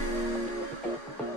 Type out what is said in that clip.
うん。